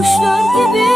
Kuşlar gibi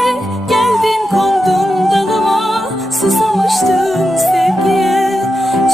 geldin kondun dalıma. Susamıştım sevgiye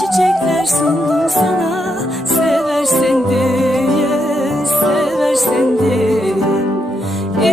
Çiçekler sundum sana. Seversin diye Seversin diye.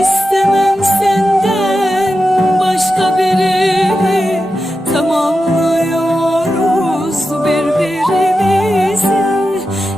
İstemem senden başka biri. Tamamlıyoruz birbirimizi.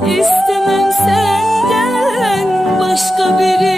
İstemem senden başka biri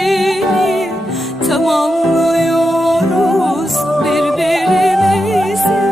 anlıyoruz birbirimizi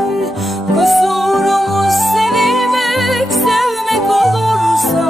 Kusurumuz sevilmek, sevmek olursa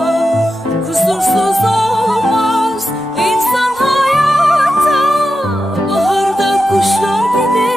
Kusursuz olmaz. İnsan hayata Baharda kuşlar gibi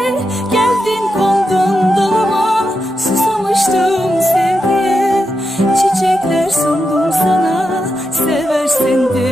geldin kondun dalıma Susamıştım sevgiye. Çiçekler sundum sana Seversin diye.